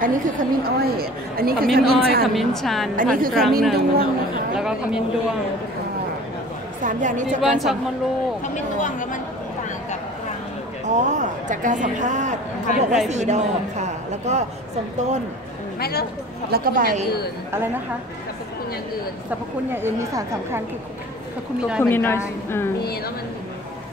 อันนี้คือขมิ้นอ้อย อันนี้ขคือมิ้นอ้อยชัขมิ้นชันอันนี้คือขพันมิ้นตรัด้งวงหนึ่งนะคะแล้วก็ขมิ้นด้วงสามอย่างนี้ที่จากบ้านการชัสักมมดลูก เขาไม่ร่วงแล้วมันต่างกับทางอ๋อ จากการสัมภาษณ์เขาบอกว่าสีดอกค่ะ แล้วก็สมต้น ไม่แล้วแล้วก็ใบอย่างอื่นอะไรนะคะสรรพคุณอย่างอื่น สรรพคุณอย่างอื่นมีสารสำคัญคือคือคุมินอยคุเหมิมือนนอกัยนอ่ามีแล้วมัน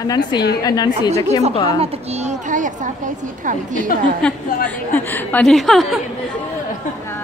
อันนั้นสีอันนั้นสีจะเข้มกว่าที่พิ่งสัภษณ์มาตะกี้ถ้าอยากทราบได้ชี้ถามอีกทีค่ะสวัสดีค่ะสวัสดีค่ะ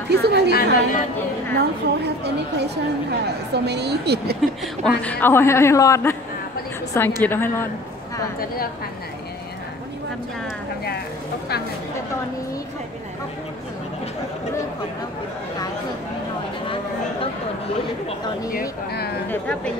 พี่สุภาลีอ่านค่ะได้เลยค่ะน้องเขา have any question ค่ะ so many โอ้เอาให้ให้รอดนะอ่าพอดีภาษาอังกฤษเอาให้รอดควรจะเลือกทางไหนอะไรเงี้ยค่ะทำยาทำยาต้องทางไหนแต่ตอนนี้เขาพูดถึงเรื่องของเราสารเคลือบมีน้อยนะคะต้องตัวนี้ตอนนี้อ่าแต่ถ้าเป็น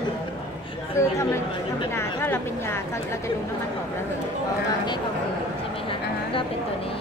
คือธรรมธรรมดาถ้าเราเป็นยาก็เราจะดูน้ำมันหอมระเหยเพราะว่าแก้ความอื่นใช่ไหมคะก็เป็นตัวนี้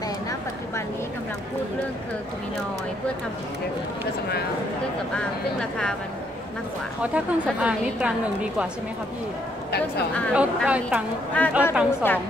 แต่ณปัจจุบันนี้กำลังพูดเรื่อง curcuminoid เพื่อทำเครื่องก็สมาเครื่องสำอางซึ่งราคามันมากกว่าอ๋อถ้าเครื่องสำอางนี่ตรังหนึ่งดีกว่าใช่ไหมคะพี่ตรังสองเอาเอาตรังถ้าเอาตรังสอง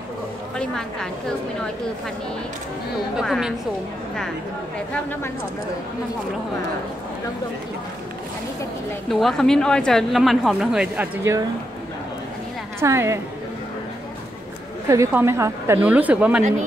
ปริมาณสาร curcuminoid คือพันธุ์นี้สูงกว่าคุมินสูงค่ะแต่ถ้าน้ำมันหอมระเหยน้ำมันหอมระเหยลองดมกลิ่นอันนี้ จะกลิ่นแรงหนูว่าขมิ้นอ้อยจะน้ำมันหอมระเหยอาจจะเยอะ อันนี้แหละฮะใช่ เคยวิเคราะห์ไหมคะ แต่หนูรู้สึกว่ามัน อันนี้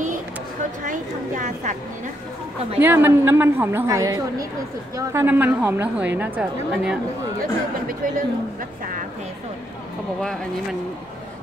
เขาใช้ทำยาสัตว์เลยนะสมัเนี่ยก่อมันน้ำมันหอมระเหไก่ย ชนนี่คือสุดยอดถ้าน้ำมันหอมระเหยน่าจะน้ำมัอันนหเนี้ยอมระเหยก็คือมันไปช่วยเรื่องรักษาแผลสด เขาบอกว่าอันนี้มัน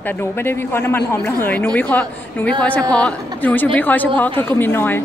แต่หนูไม่ได้วิเคราะห์น้ำมันหอมระเหยหนูวิเคราะห์หนูวิเคราะห์เฉพาะหนูวิเคราะห์เฉพาะคือคุมินอยด์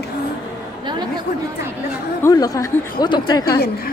แล้วแล้วคนไปจับเลยอ๋อเหรอคะโอ้ตกใจค่ะเปลี่ยนค่ะโ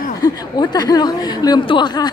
อ้ตายแล้วลืมตัวค่ะ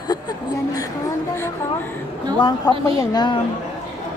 ยานิคอนได้นะคะวางพ็อปอย่างงาม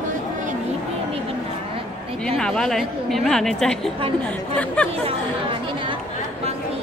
คือคืออย่างนี้พี่มีปัญหาในใจมีปัญหาว่าอะไร มีปัญหาในใจพันธุ์พันที่เรามานี่นะบางที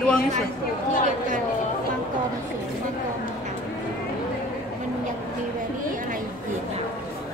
ดวงเดียกันที่เดียวกันบางกอมันสูงบางกอมันต่ำมันยังมีแวรี่อะไรอีกอะ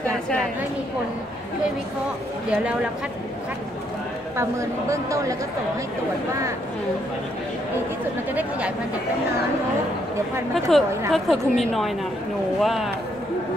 อยากอยากให้มีคนช่วยวิเคราะห์ เดี๋ยวเราเราคัดคัด ประเมินเบื้องต้นแล้วก็ส่งให้ตรวจว่าดีที่สุดเราจะได้ขยายพันธุ์จากต้นน้ำเพราะเดี๋ยวพันธุ์มันถ้าจะคือถอยหลังถ้าคือคุมินอยด์นะหนูว่า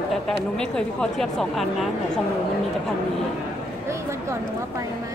แต่แต่หนูไม่เคยวิเคราะห์เทียบสองอันนะหนูของหนูมันมีแต่พันนี้ เฮ้ยวันก่อนหนูว่าไปไหม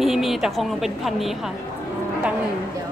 มีมีแต่ของหนูเป็นพันนี้ค่ะ ตังหนึ่งเดี๋ยว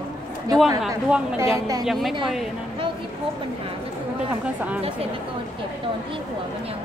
ด้วงอะเยด้วงมันยังแต่แต่ยังไม่นะค่อยนั่น เท่าที่พบปัญหาก็คือมันไปทำเครื่องสำอาง เกษตรกรเก็บตอนที่หัวมันยัง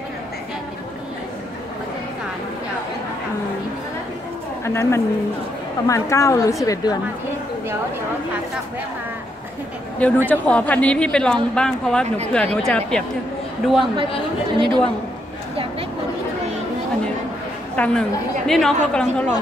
ไม่แตกเต็มที่มันเป็นสารอยากเป็นสารที่ อันนั้นมันประมาณ 9 หรือ 11 เดือนประมาณนี้เดี๋ยวเดี๋ยวขากลับแวะมาเดี๋ยวหนูจะขอพันนี้พี่ไปลองบ้างเพราะว่าหนูเผื่อหนูจะเปรียบเทียบด้วง อันนี้ด้วง อยากได้คนที่ช่วย อันนี้ตังหนึ่งนี่น้องเขากำลังทดลอง